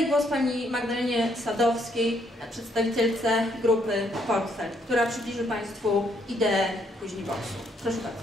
Oddaję głos pani Magdalenie Sadowskiej, przedstawicielce grupy Portfel, która przybliży Państwu ideę kuźni boksu. Proszę bardzo.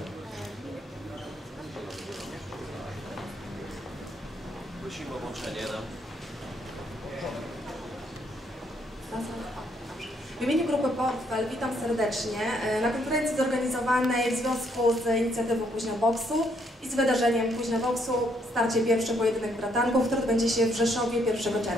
Prosimy o włączenie nam. W imieniu Grupy Portfel witam serdecznie e, na konferencji zorganizowanej w związku z inicjatywą Kuźnia Boksu i z wydarzeniem Kuźnia Boksu starcie pierwszy pojedynek bratanków, który odbędzie się w Rzeszowie 1 czerwca.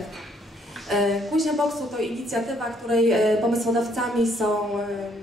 E, Kuźnia Boksu to inicjatywa, której e, pomysłodawcami są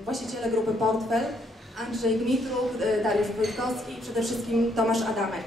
właściciele Grupy Portfel, Andrzej Gmitruk, e, Dariusz Wojtkowski i przede wszystkim Tomasz Adamek.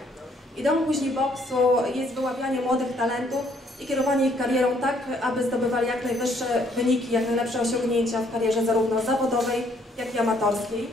Ideą Kuźni Boksu jest wyławianie młodych talentów i kierowanie ich karierą tak, aby zdobywali jak najwyższe wyniki, jak najlepsze osiągnięcia w karierze zarówno zawodowej, jak i amatorskiej.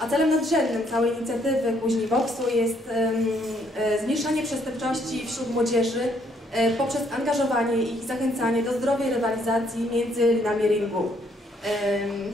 A celem nadrzędnym całej inicjatywy Kuźni Boksu jest e, zmniejszanie przestępczości wśród młodzieży e, poprzez angażowanie ich i zachęcanie do zdrowej rywalizacji między linami ringu.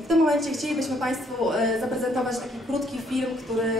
W tym momencie chcielibyśmy Państwu e, zaprezentować taki krótki film, który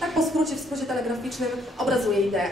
tak po skrócie, w skrócie telegraficznym obrazuje ideę.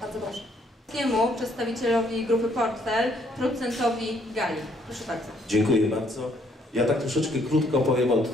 Bardzo proszę. Kiemu przedstawicielowi grupy Portfel, producentowi Gali. Proszę bardzo. Dziękuję bardzo. Ja tak troszeczkę krótko powiem od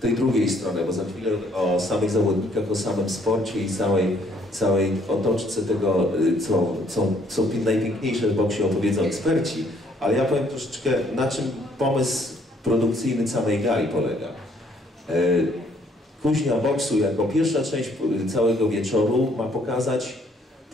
tej drugiej strony, bo za chwilę o samych zawodnikach, o samym sporcie i całej, całej otoczce tego, y, co, co, co najpiękniejsze w boksie opowiedzą eksperci, ale ja powiem troszeczkę na czym pomysł produkcyjny całej gali polega. Y, Kuźnia boksu jako pierwsza część y, całego wieczoru ma pokazać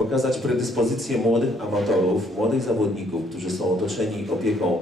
pokazać predyspozycje młodych amatorów, młodych zawodników, którzy są otoczeni opieką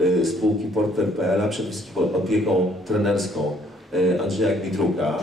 y, spółki Portfel.pl, a przede wszystkim opieką trenerską y, Andrzeja Gmitruka.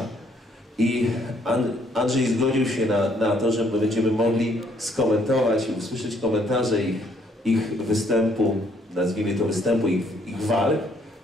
I An- Andrzej zgodził się na, na to, że my będziemy mogli skomentować i usłyszeć komentarze ich, ich występu, nazwijmy to występu, ich, ich walk,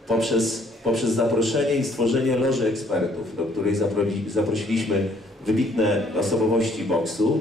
poprzez, poprzez zaproszenie i stworzenie loży ekspertów, do której zaprosi, zaprosiliśmy wybitne osobowości boksu,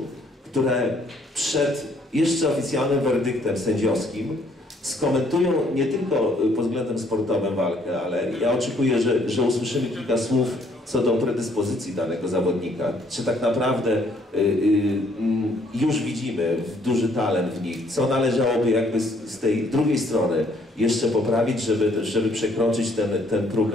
które przed jeszcze oficjalnym werdyktem sędziowskim skomentują nie tylko y, pod względem sportowym walkę, ale ja oczekuję, że, że usłyszymy kilka słów co do predyspozycji danego zawodnika. Czy tak naprawdę y, y, mm, już widzimy duży talent w nich, co należałoby jakby z, z tej drugiej strony jeszcze poprawić, żeby, żeby przekroczyć ten, ten próg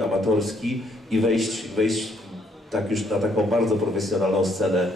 amatorski i wejść, wejść tak już na taką bardzo profesjonalną scenę,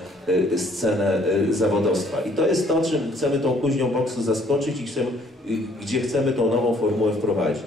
scenę y, zawodowstwa. I to jest to, czym chcemy tą kuźnią boksu zaskoczyć i chcemy, y, gdzie chcemy tą nową formułę wprowadzić.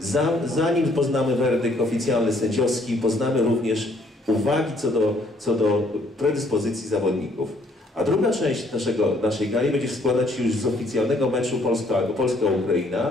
Za, zanim poznamy werdykt oficjalny sędziowski, poznamy również uwagi co do, co do predyspozycji zawodników. A druga część naszego, naszej gali będzie składać się już z oficjalnego meczu Polska- Polska-Ukraina,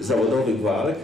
zawodowych walk,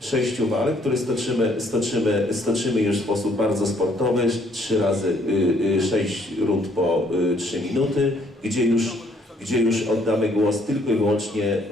sześciu walk, które stoczymy, stoczymy, stoczymy już w sposób bardzo sportowy, trzy razy y, y, sześć rund po y, trzy minuty, gdzie już, gdzie już oddamy głos tylko i wyłącznie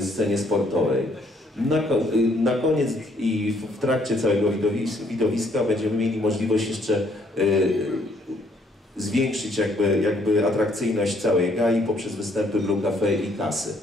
scenie sportowej. Na, na koniec i w, trakcie całego widowis, widowiska będziemy mieli możliwość jeszcze zwiększyć jakby, jakby atrakcyjność całej gali poprzez występy Blue Cafe i kasy.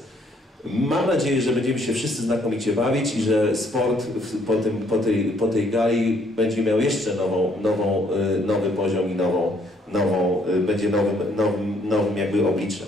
Mam nadzieję, że będziemy się wszyscy znakomicie bawić i że sport po, tym, po, tej, po tej gali będzie miał jeszcze nową, nową, y, nowy poziom i nową, nową y, będzie nowym, nowym, nowym jakby obliczem.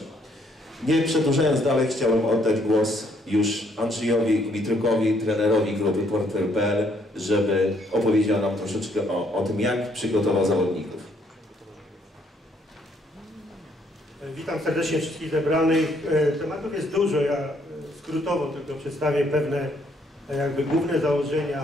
Nie przedłużając dalej, chciałem oddać głos już Andrzejowi Gmitrykowi, trenerowi grupy Porter.pl, żeby opowiedział nam troszeczkę o, o tym, jak przygotował zawodników. Witam serdecznie wszystkich zebranych. E, Tematów jest dużo. Ja e, skrótowo tylko przedstawię pewne e, jakby główne założenia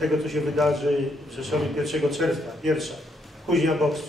tego, co się wydarzy w Rzeszowie 1 czerwca. Pierwsza, kuźnia boksu.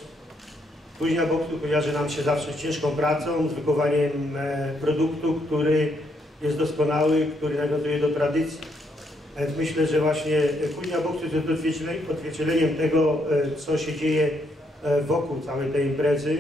Kuźnia boksu kojarzy nam się zawsze z ciężką pracą, z wychowaniem e, produktu, który jest doskonały, który nawiązuje do tradycji. Myślę, że właśnie e, kuźnia boksu jest odzwierciedleniem- tego, e, co się dzieje e, wokół całej tej imprezy.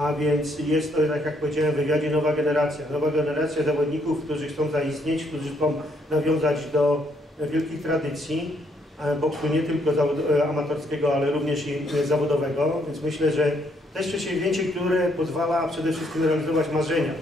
A więc jest to, tak jak powiedziałem w wywiadzie, nowa generacja. Nowa generacja zawodników, którzy chcą zaistnieć, którzy chcą nawiązać do wielkich tradycji e, boksu nie tylko e, amatorskiego, ale również i e, zawodowego. Więc myślę, że to jest przedsięwzięcie, które pozwala przede wszystkim realizować marzenia.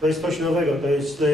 To jest coś nowego, to jest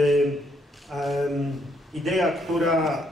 idea, która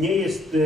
nie jest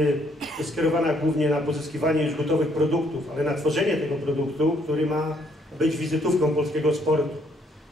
skierowana głównie na pozyskiwanie już gotowych produktów, ale na tworzenie tego produktu, który ma być wizytówką polskiego sportu.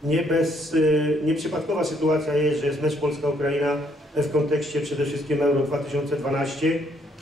Nie bez, y, nieprzypadkowa sytuacja jest, że jest mecz Polska-Ukraina w kontekście przede wszystkim Euro 2012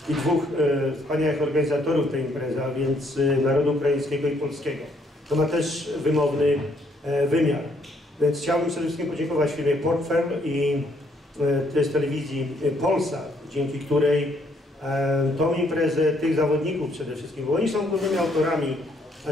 i dwóch e, wspaniałych organizatorów tej imprezy, a więc e, narodu ukraińskiego i polskiego. To ma też wymowny e, wymiar. Więc chciałbym przede wszystkim podziękować firmie Portfel i e, też telewizji e, Polsat, dzięki której e, tą imprezę tych zawodników przede wszystkim, bo oni są głównymi autorami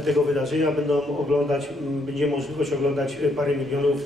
tego wydarzenia, będą oglądać, m, będzie możliwość oglądać e, parę milionów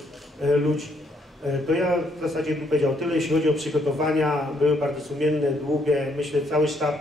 e, ludzi. E, To ja w zasadzie bym powiedział tyle, jeśli chodzi o przygotowania, były bardzo sumienne, długie, myślę cały sztab,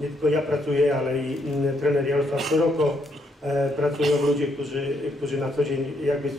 nie tylko ja pracuję, ale i mm, trener Jarosław Szeroko, pracują ludzie, którzy, którzy na co dzień jakby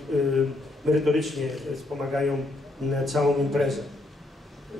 merytorycznie wspomagają mm, całą imprezę.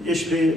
Jeśli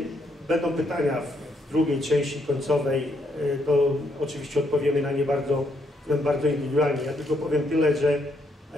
będą pytania w drugiej części końcowej, to oczywiście odpowiemy na nie bardzo, bardzo indywidualnie. Ja tylko powiem tyle, że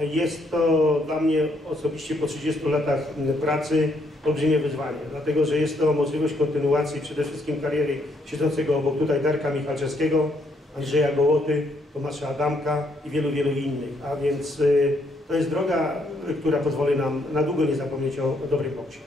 jest to dla mnie osobiście po 30 latach pracy olbrzymie wyzwanie, dlatego że jest to możliwość kontynuacji przede wszystkim kariery siedzącego obok tutaj Darka Michalczewskiego, Andrzeja Gołoty, Tomasza Adamka i wielu, wielu innych. A więc y, to jest droga, która pozwoli nam na długo nie zapomnieć o, o dobrym boksie.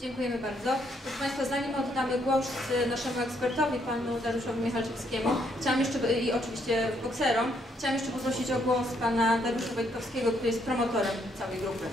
Dziękujemy bardzo. Proszę Państwa, zanim oddamy głos y, naszemu ekspertowi, panu Dariuszowi Michalczewskiemu, chciałam jeszcze, i oczywiście bokserom, chciałam jeszcze poprosić o głos pana Dariusza Wojtkowskiego, który jest promotorem całej grupy.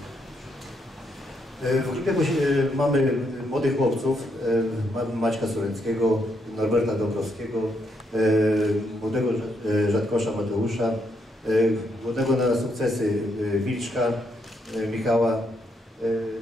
E, W grupie e, mamy młodych chłopców, e, Maćka Sureckiego, Norberta Dobrowskiego, młodego Rza- Rzadkosza Mateusza, młodego na sukcesy Wilczka, Michała,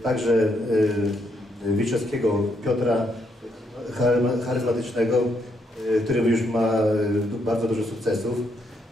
także Wilczewskiego Piotra, charyzma- charyzmatycznego, e, który już ma e, bardzo dużo sukcesów.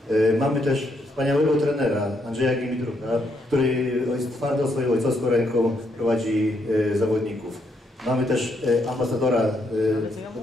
E, Mamy też wspaniałego trenera Andrzeja Gimitruka, który twardo swoją ojcowską ręką prowadzi zawodników. Mamy też ambasadora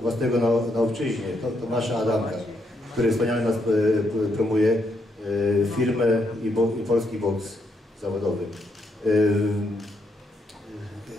własnego na, na obczyźnie, to- Tomasza Adamka, który wspaniale nas promuje firmę i, bo, i polski boks zawodowy.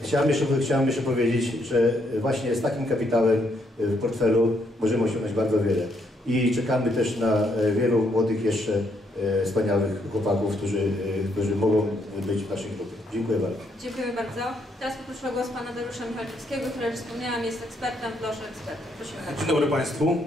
E, Chciałem jeszcze, chciałem jeszcze powiedzieć, że właśnie z takim kapitałem w portfelu możemy osiągnąć bardzo wiele. I czekamy też na e, wielu młodych jeszcze e, wspaniałych chłopaków, którzy, e, którzy mogą być w naszej grupie. Dziękuję bardzo. Dziękujemy bardzo. Teraz poproszę o głos pana Dariusza Michalczewskiego, który, jak wspomniałam, jest ekspertem w loży ekspertów. Prosimy bardzo. Dzień dobry Państwu.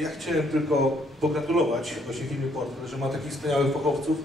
Ja chciałem tylko pogratulować właśnie firmie Portfel, że ma takich wspaniałych fachowców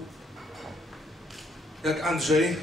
jak Andrzej,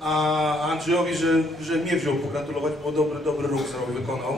a Andrzejowi, że, że mnie wziął pogratulować, bo dobry, dobry ruch zrobił, wykonał.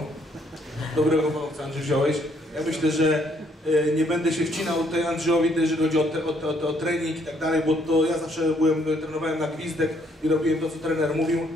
Dobrego fachowca Andrzej wziąłeś. Ja myślę, że e, nie będę się wcinał tutaj Andrzejowi, jeżeli chodzi o, te, o, o, o trening i tak dalej, bo to ja zawsze byłem, trenowałem na gwizdek i robiłem to, co trener mówił,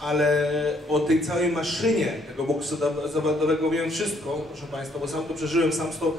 ale o tej całej maszynie tego boksu za- zawodowego wiem wszystko, proszę Państwa, bo sam to przeżyłem, sam to,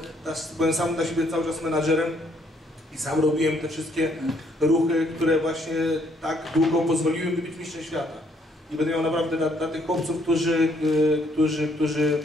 byłem sam dla siebie cały czas menadżerem i sam robiłem te wszystkie ruchy, które właśnie tak długo pozwoliły mi być mistrzem świata. I będę miał naprawdę dla, dla tych chłopców, którzy, y, którzy, którzy,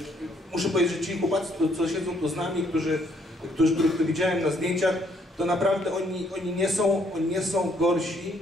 muszę powiedzieć, że ci chłopacy, co, siedzą tu z nami, którzy, którzy, których tu widziałem na zdjęciach, to naprawdę oni, oni, nie są, oni nie są gorsi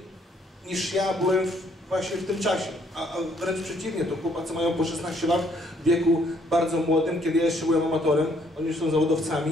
niż ja byłem w, właśnie w tym czasie. A, a wręcz przeciwnie, to chłopacy mają po 16 lat w wieku bardzo młodym, kiedy ja jeszcze byłem amatorem, oni już są zawodowcami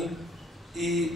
i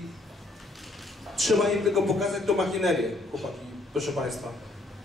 trzeba im tylko pokazać tą machinerię, chłopaki, proszę Państwa.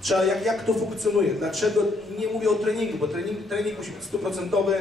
Trzeba, jak, jak to funkcjonuje, dlaczego, nie mówię o treningu, bo trening, trening musi być stuprocentowy,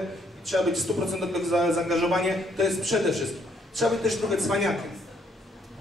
trzeba być stuprocentowe za, zaangażowanie, to jest przede wszystkim. Trzeba być też trochę cwaniakiem.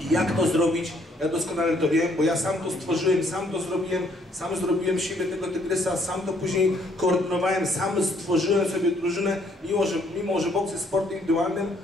I jak to zrobić? Ja doskonale to wiem, bo ja sam to stworzyłem, sam to zrobiłem, sam zrobiłem siebie tego tygrysa, sam to później koordynowałem, sam stworzyłem sobie drużynę, mimo że, mimo, że boks jest sportem indywidualnym,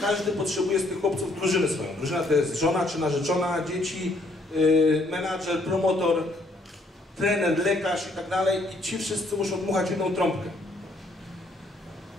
każdy potrzebuje z tych chłopców drużynę swoją. Drużyna to jest żona czy narzeczona, dzieci, yy, menadżer, promotor, trener, lekarz i tak dalej i ci wszyscy muszą dmuchać jedną trąbkę.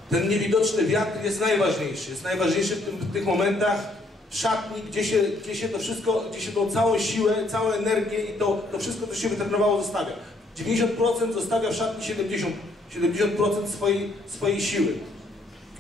Ten niewidoczny wiatr jest najważniejszy, jest najważniejszy w, tym, w tych momentach w szatni, gdzie się, gdzie się to wszystko, gdzie się tą całą siłę, całą energię i to, to wszystko, co się wytrenowało, zostawia. 90% zostawia w szatni 70, 70% swojej, swojej siły.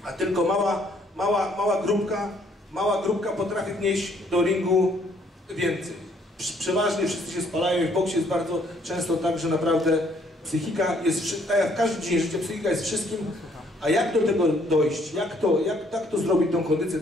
A tylko mała, mała, mała grupka, mała grupka potrafi wnieść do ringu więcej. Prz- Przeważnie wszyscy się spalają i w boksie jest bardzo często tak, że naprawdę psychika jest, tak jak w każdym dzień życia, psychika jest wszystkim, a jak do tego dojść, jak to, jak, jak to zrobić tą kondycję,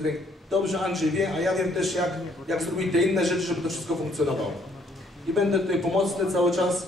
dobrze Andrzej wie, a ja wiem też jak, jak zrobić te inne rzeczy, żeby to wszystko funkcjonowało. I będę tutaj pomocny cały czas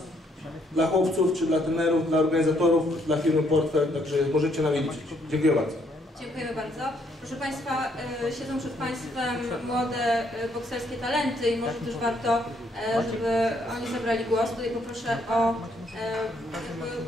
dla chłopców, czy dla trenerów, dla organizatorów, dla firmy Portfel, także możecie na mnie liczyć. Dziękuję bardzo. Dziękujemy bardzo. Proszę Państwa, y, siedzą przed Państwem młode y, bokserskie talenty i może też warto, e, żeby oni zabrali głos. Tutaj poproszę o e,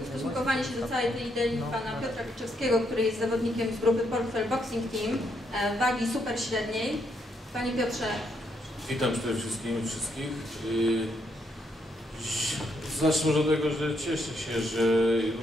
ustosunkowanie się do całej tej idei Pana Piotra Kaczewskiego, który jest zawodnikiem z grupy Portfel Boxing Team e, wagi super średniej. Panie Piotrze, Witam przede wszystkim wszystkich. Yy, Zacznę może od tego, że cieszę się, że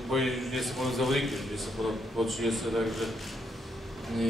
bo już nie jestem młodym zawodnikiem, jestem ponad po 30, także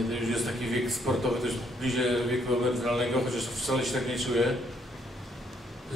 to już jest taki wiek sportowy, też bliżej wieku emerytalnego, chociaż wcale się tak nie czuję.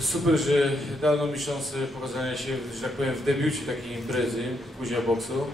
Super, że dano mi szansę pokazania się, że tak powiem, w debiucie takiej imprezy, Kuzia Boksu.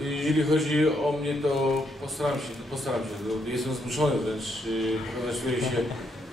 Jeżeli chodzi o mnie, to postaram się, postaram się, to jestem zmuszony wręcz yy, pokazać się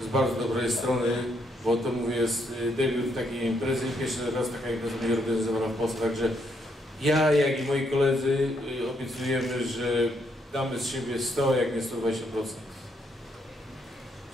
z bardzo dobrej strony, bo to mówię, jest y, debiut takiej imprezy, pierwszy raz taka impreza będzie organizowana w Polsce, także ja, jak i moi koledzy y, obiecujemy, że damy z siebie 100, jak nie 120%.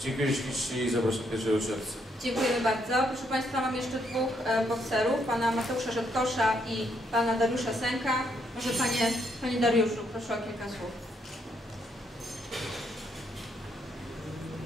Dziękuję ślicznie i zapraszam 1 czerwca. dziękujemy bardzo. Proszę Państwa, mam jeszcze dwóch e, bokserów, Pana Mateusza Rzadkosza i Pana Dariusza Sęka. Może Panie, Panie Dariuszu, proszę o kilka słów.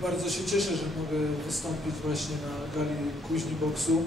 Bardzo się cieszę, że mogę wystąpić właśnie na gali Kuźni Boksu.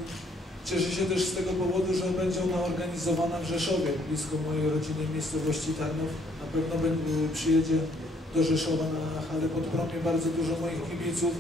Cieszę się też z tego powodu, że będzie ona organizowana w Rzeszowie, blisko mojej rodzinnej miejscowości Tarnów. Pewno będzie, przyjedzie do Rzeszowa na halę pod promie bardzo dużo moich kibiców.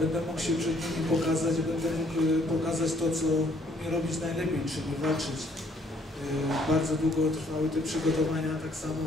Będę mógł się przed nimi pokazać, będę mógł e, pokazać to, co umie robić najlepiej, czyli walczyć. E, Bardzo długo trwały te przygotowania, tak samo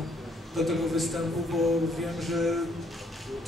do tego występu, bo wiem, że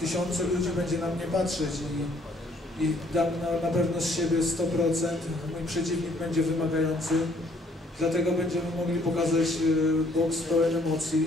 tysiące ludzi będzie na mnie patrzeć i, i dam na, na pewno z siebie 100%. Mój przeciwnik będzie wymagający, dlatego będziemy mogli pokazać e, boks pełen emocji,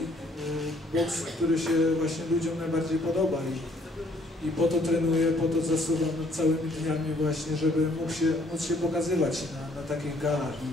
e, boks, który się właśnie ludziom najbardziej podoba i, i po to trenuję, po to zasuwam całymi dniami właśnie, żeby mógł się, móc się pokazywać na, na takich galach. I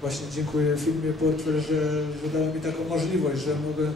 właśnie dziękuję firmie Portfel, że, że dała mi taką możliwość, że mogę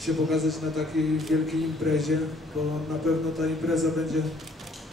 się pokazać na takiej wielkiej imprezie, bo na pewno ta impreza będzie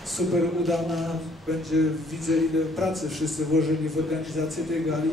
super udana, będzie, widzę ile pracy wszyscy włożyli w organizację tej gali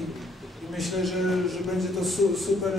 myślę, że, że będzie to su, super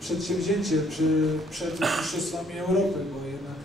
przedsięwzięcie przy, przed Mistrzostwami Europy, bo jednak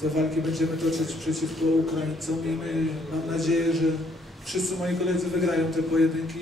te walki będziemy toczyć przeciwko Ukraińcom i my, mam nadzieję, że wszyscy moi koledzy wygrają te pojedynki,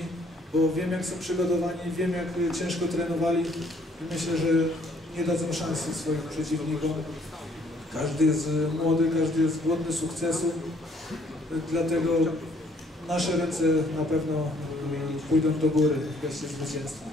bo wiem jak są przygotowani, wiem jak ciężko trenowali i myślę, że nie dadzą szansy swoim przeciwnikom. Każdy jest młody, każdy jest głodny sukcesu, dlatego nasze ręce na pewno y, pójdą do góry w kwestii zwycięstwa.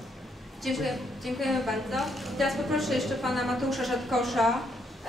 Dziękuję, dziękujemy bardzo. I teraz poproszę jeszcze Pana Mateusza Rzadkosza,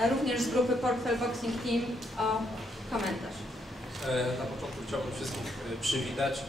e, również z grupy Portfel Boxing Team, o komentarz. E, Na początku chciałbym wszystkich e, przywitać.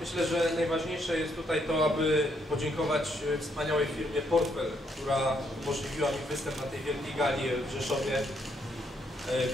Myślę, że najważniejsze jest tutaj to, aby podziękować wspaniałej firmie Portfel, która umożliwiła mi występ na tej wielkiej gali w Rzeszowie.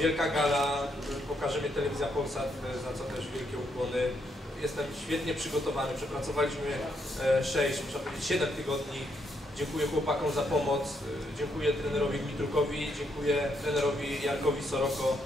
Wielka gala, pokaże mnie telewizja Polsat, za co też wielkie ukłony. Jestem świetnie przygotowany, przepracowaliśmy 6, można powiedzieć 7 tygodni. Dziękuję chłopakom za pomoc, e, dziękuję trenerowi Dmitrukowi, dziękuję trenerowi Jarkowi Soroko.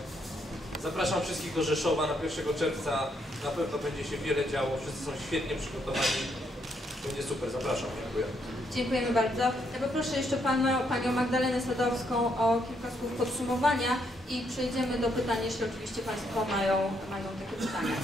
Zapraszam wszystkich do Rzeszowa na 1 czerwca. Na pewno będzie się wiele działo. Wszyscy są świetnie przygotowani. Będzie super. Zapraszam. Dziękuję. Dziękujemy bardzo. Ja poproszę jeszcze panu, Panią Magdalenę Sadowską o kilka słów podsumowania i przejdziemy do pytań, jeśli oczywiście Państwo mają, mają takie pytania.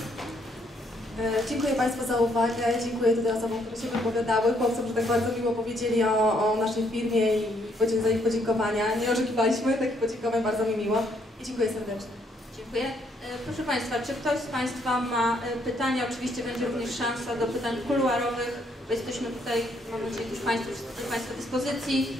E, Dziękuję Państwu za uwagę, dziękuję tutaj osobom, które się wypowiadały, chłopcom, że tak bardzo miło powiedzieli o, o naszej firmie i podzie- za ich podziękowania. Nie oczekiwaliśmy takich podziękowań, bardzo mi miło i dziękuję serdecznie. Dziękuję. E, Proszę Państwa, czy ktoś z Państwa ma e, pytania? Oczywiście będzie również szansa do pytań kuluarowych, bo jesteśmy tutaj, mam nadzieję, już Państwu, do Państwa dyspozycji.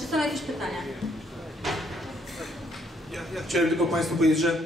Czy są jakieś pytania? Ja, ja chciałem tylko Państwu powiedzieć, że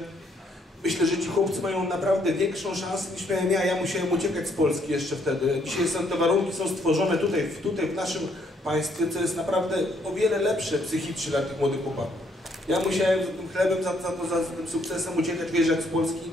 myślę, że ci chłopcy mają naprawdę większą szansę niż miałem ja. Ja musiałem uciekać z Polski jeszcze wtedy. Dzisiaj są te warunki są stworzone tutaj, tutaj w naszym państwie, co jest naprawdę o wiele lepsze psychicznie dla tych młodych chłopaków. Ja musiałem za tym chlebem, za, za, za tym sukcesem uciekać, jak z Polski.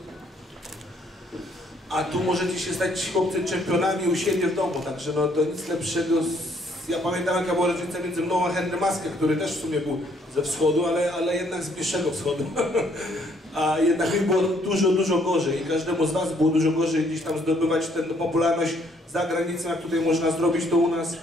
A tu możecie się stać chłopcy czempionami u siebie w domu, także no to nic lepszego. Z... Ja pamiętam jaka była różnica między mną a Henry Maskę, który też w sumie był ze wschodu, ale, ale jednak z bliższego wschodu. a jednak było dużo, dużo gorzej i każdemu z Was było dużo gorzej gdzieś tam zdobywać tę popularność za granicą, jak tutaj można zrobić to u nas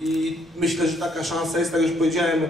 i myślę, że taka szansa jest, tak jak już powiedziałem,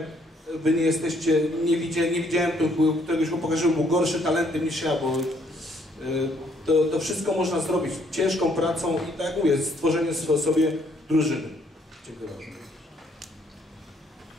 Wy nie jesteście, nie, widzia, nie widziałem tego, któregoś chłopaka, żeby był gorszy talentem niż ja, bo y, to, to wszystko można zrobić ciężką pracą i tak jak mówię, stworzenie swo- sobie drużyny. Dziękuję bardzo.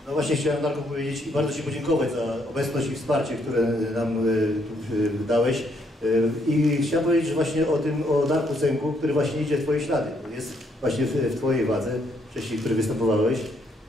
No właśnie chciałem Darku powiedzieć i bardzo Ci podziękować za obecność i wsparcie, które nam y, tu y, dałeś. Y, I chciałem powiedzieć że właśnie o tym, o Darku Sęku, który właśnie idzie w Twoje ślady. Jest właśnie w, w Twojej wadze, wcześniej, w której występowałeś.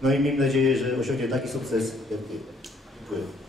No i miejmy nadzieję, że osiągnie taki sukces jak Ty. Dziękuję.